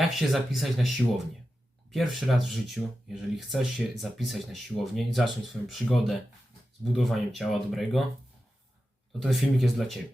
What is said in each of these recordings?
Jak się zapisać na siłownię? Pierwszy raz w życiu, jeżeli chcesz się zapisać na siłownię i zacząć swoją przygodę z budowaniem ciała dobrego, to ten filmik jest dla Ciebie.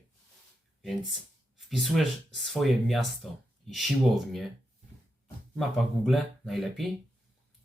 Więc wpisujesz swoje miasto i siłownię, mapa Google najlepiej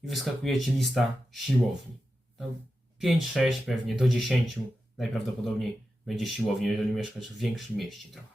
i wyskakuje Ci lista siłowni. Tam 5-6 pewnie do 10 najprawdopodobniej będzie siłowni, jeżeli mieszkasz w większym mieście trochę.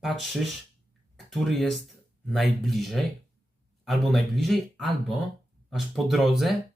Patrzysz, który jest najbliżej, albo najbliżej, albo masz po drodze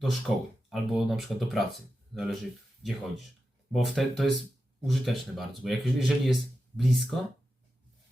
do szkoły, albo na przykład do pracy. Zależy, gdzie chodzisz. Bo wtedy to jest użyteczne bardzo, bo jak, jeżeli jest blisko,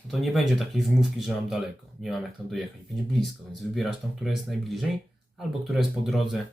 to, nie będzie takiej wymówki, że mam daleko, nie mam jak tam dojechać. Będzie blisko, więc wybierasz tą, która jest najbliżej, albo która jest po drodze,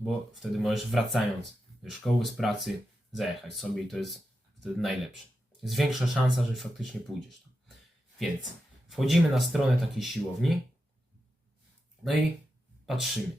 bo wtedy możesz wracając do szkoły, z pracy, zajechać sobie i to jest wtedy najlepsze. Jest większa szansa, że faktycznie pójdziesz tam. Więc wchodzimy na stronę takiej siłowni, no i patrzymy,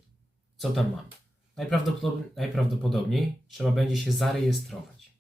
co tam mamy. Najprawdopodobniej, najprawdopodobniej trzeba będzie się zarejestrować.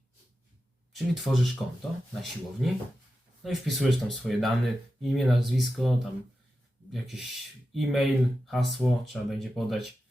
Czyli tworzysz konto na siłowni, no i wpisujesz tam swoje dane, imię, nazwisko, tam jakiś e-mail, hasło, trzeba będzie podać,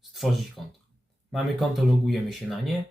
stworzyć konto. Mamy konto, logujemy się na nie,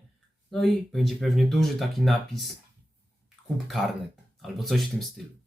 no i będzie pewnie duży taki napis kup karnet albo coś w tym stylu.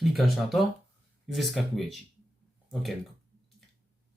Klikasz na to i wyskakuje ci okienko.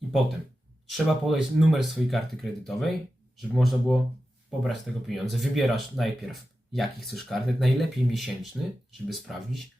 I potem trzeba podać numer swojej karty kredytowej, żeby można było pobrać z tego pieniądze. Wybierasz najpierw jaki chcesz karnet, najlepiej miesięczny, żeby sprawdzić.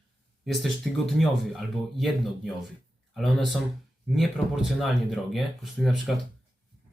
Jest też tygodniowy albo jednodniowy, ale one są nieproporcjonalnie drogie. Kosztuje na przykład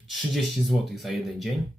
30 zł za jeden dzień,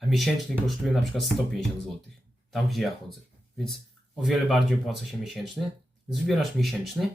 a miesięczny kosztuje na przykład 150 zł. Tam, gdzie ja chodzę. Więc o wiele bardziej opłaca się miesięczny. Więc wybierasz miesięczny.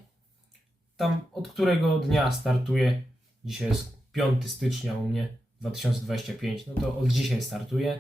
Tam od którego dnia startuje, dzisiaj jest 5 stycznia u mnie 2025, no to od dzisiaj startuje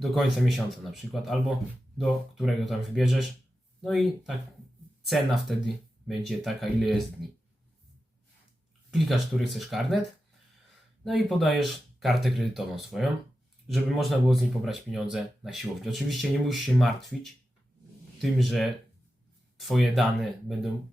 do końca miesiąca na przykład, albo do którego tam wybierzesz. No i tak cena wtedy będzie taka, ile jest dni. Klikasz, który chcesz karnet, no i podajesz kartę kredytową swoją, żeby można było z niej pobrać pieniądze na siłownię. Oczywiście nie musisz się martwić tym, że Twoje dane będą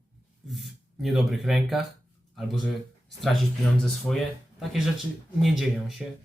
w niedobrych rękach, albo że stracisz pieniądze swoje. Takie rzeczy nie dzieją się.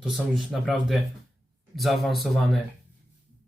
To są już naprawdę zaawansowane.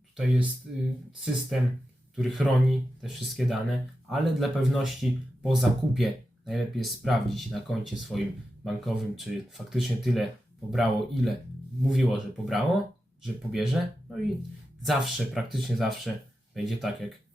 Tutaj jest y, system, który chroni te wszystkie dane, ale dla pewności po zakupie najlepiej jest sprawdzić na koncie swoim bankowym, czy faktycznie tyle pobrało, ile mówiło, że pobrało, że pobierze. No i zawsze, praktycznie zawsze będzie tak, jak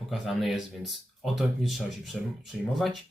pokazane jest, więc o to nie trzeba się przejm- przejmować.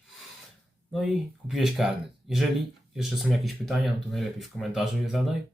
No i kupiłeś karnet. Jeżeli jeszcze są jakieś pytania, no to najlepiej w komentarzu je zadaj.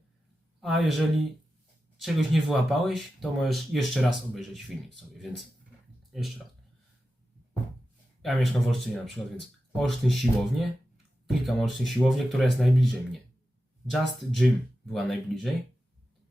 A jeżeli czegoś nie wyłapałeś, to możesz jeszcze raz obejrzeć filmik sobie, więc jeszcze raz. Ja mieszkam w Olsztynie na przykład, więc Olsztyn siłownię. Klikam Olsztyn siłownię, która jest najbliżej mnie. Just Gym była najbliżej,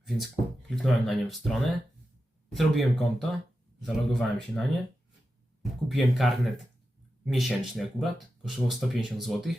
więc kliknąłem na nią w stronę. Zrobiłem konto, zalogowałem się na nie. Kupiłem karnet miesięczny akurat, kosztował 150 zł.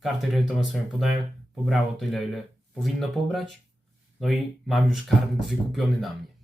Kartę kredytową swoją podałem, pobrało tyle, ile powinno pobrać. No i mam już karnet wykupiony na mnie.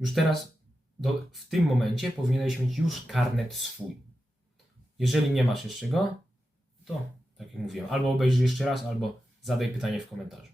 Już teraz, do, w tym momencie powinieneś mieć już karnet swój. Jeżeli nie masz jeszcze go, to tak jak mówiłem, albo obejrzyj jeszcze raz, albo zadaj pytanie w komentarzu.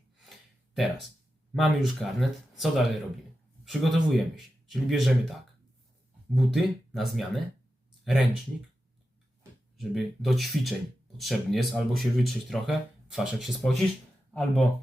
Teraz mamy już karnet, co dalej robimy? Przygotowujemy się, czyli bierzemy tak: buty na zmianę, ręcznik, żeby do ćwiczeń potrzebny jest, albo się wytrzeć trochę, jak się spocisz, albo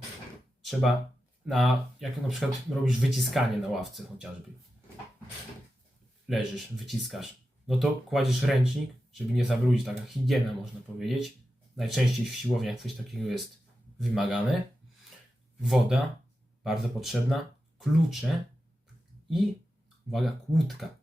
trzeba na, jak na przykład robisz wyciskanie na ławce chociażby, leżysz, wyciskasz, no to kładziesz ręcznik, żeby nie zabrudzić, taka higiena można powiedzieć. Najczęściej w siłowniach coś takiego jest wymagane. Woda, bardzo potrzebna, klucze i, uwaga, kłódka.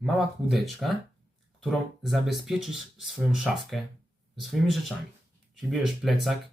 Mała kłódeczka, którą zabezpieczysz swoją szafkę ze swoimi rzeczami. Czyli bierzesz plecak,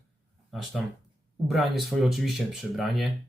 masz tam ubranie swoje, oczywiście przebranie,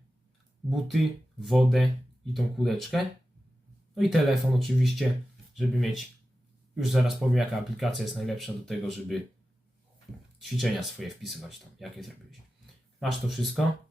buty, wodę i tą kłódeczkę. No i telefon oczywiście, żeby mieć, już zaraz powiem jaka aplikacja jest najlepsza do tego, żeby ćwiczenia swoje wpisywać tam, jakie zrobiłeś. Masz to wszystko,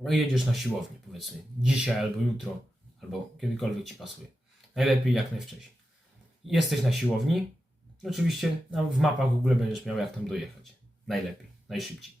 no i jedziesz na siłownię powiedzmy, dzisiaj albo jutro, albo kiedykolwiek Ci pasuje. Najlepiej jak najwcześniej. Jesteś na siłowni, oczywiście no, w mapach w ogóle będziesz miał jak tam dojechać. Najlepiej, najszybciej.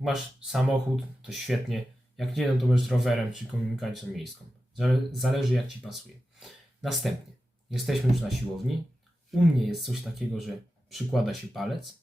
Masz samochód, to świetnie. Jak nie, no to będziesz rowerem czy komunikacją miejską. Zale- Zależy jak ci pasuje. Następnie, jesteśmy już na siłowni. U mnie jest coś takiego, że przykłada się palec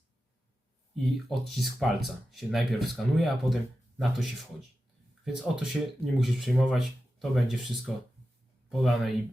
i odcisk palca się najpierw skanuje, a potem na to się wchodzi. Więc o to się nie musisz przejmować. To będzie wszystko podane i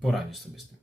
poradzisz sobie z tym.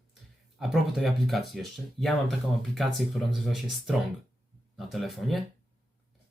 A propos tej aplikacji jeszcze, ja mam taką aplikację, która nazywa się Strong na telefonie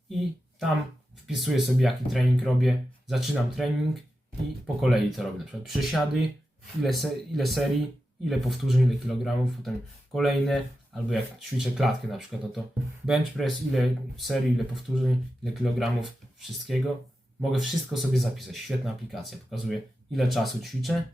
i tam wpisuję sobie jaki trening robię, zaczynam trening i po kolei to robię, na przykład przysiady, ile, se, ile serii, ile powtórzeń, ile kilogramów, potem kolejne, albo jak ćwiczę klatkę na przykład, no to bench press, ile serii, ile powtórzeń, ile kilogramów, wszystkiego. Mogę wszystko sobie zapisać, świetna aplikacja, pokazuje ile czasu ćwiczę,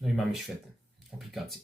no i mamy świetną aplikację.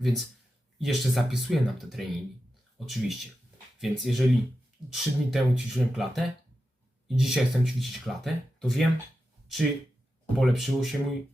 Więc jeszcze zapisuję nam te treningi. Oczywiście. Więc jeżeli 3 dni temu ćwiczyłem klatę i dzisiaj chcę ćwiczyć klatę, to wiem, czy polepszyło się mój,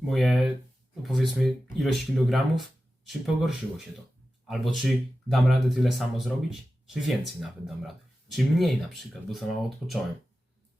moje, no powiedzmy, ilość kilogramów, czy pogorszyło się to. Albo czy dam radę tyle samo zrobić, czy więcej nawet dam radę. Czy mniej na przykład, bo za mało odpocząłem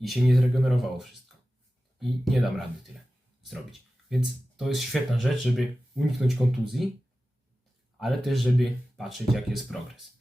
i się nie zregenerowało wszystko. I nie dam rady tyle zrobić. Więc to jest świetna rzecz, żeby uniknąć kontuzji, ale też, żeby patrzeć, jaki jest progres.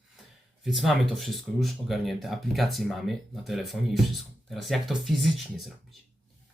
Więc mamy to wszystko już ogarnięte, aplikacje mamy na telefonie i wszystko. Teraz jak to fizycznie zrobić?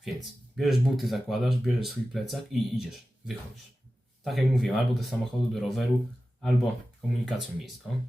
Więc bierzesz buty, zakładasz, bierzesz swój plecak i idziesz, wychodzisz. Tak jak mówiłem, albo do samochodu, do roweru, albo komunikacją miejską.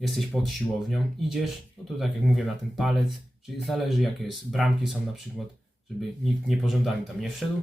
Jesteś pod siłownią, idziesz, no to tak jak mówię, na ten palec, czyli zależy jakie jest, bramki są na przykład, żeby nikt niepożądany tam nie wszedł.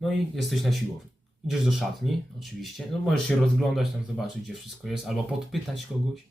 No i jesteś na siłowni. Idziesz do szatni, oczywiście. No możesz się rozglądać, tam zobaczyć, gdzie wszystko jest, albo podpytać kogoś.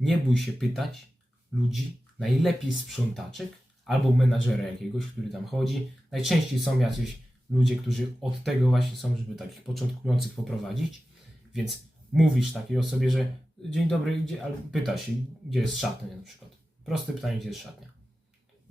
Nie bój się pytać ludzi, najlepiej sprzątaczek albo menadżera jakiegoś, który tam chodzi. Najczęściej są jacyś ludzie, którzy od tego właśnie są, żeby takich początkujących poprowadzić. Więc mówisz takiej osobie, że dzień dobry, gdzie, albo pyta się, gdzie jest szatnia na przykład. Proste pytanie, gdzie jest szatnia.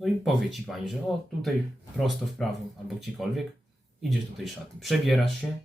No i powie ci pani, że o tutaj prosto w prawo albo gdziekolwiek. Idziesz do tej szatni, przebierasz się,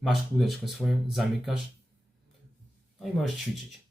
masz kółdeczkę swoją, zamykasz, no i możesz ćwiczyć.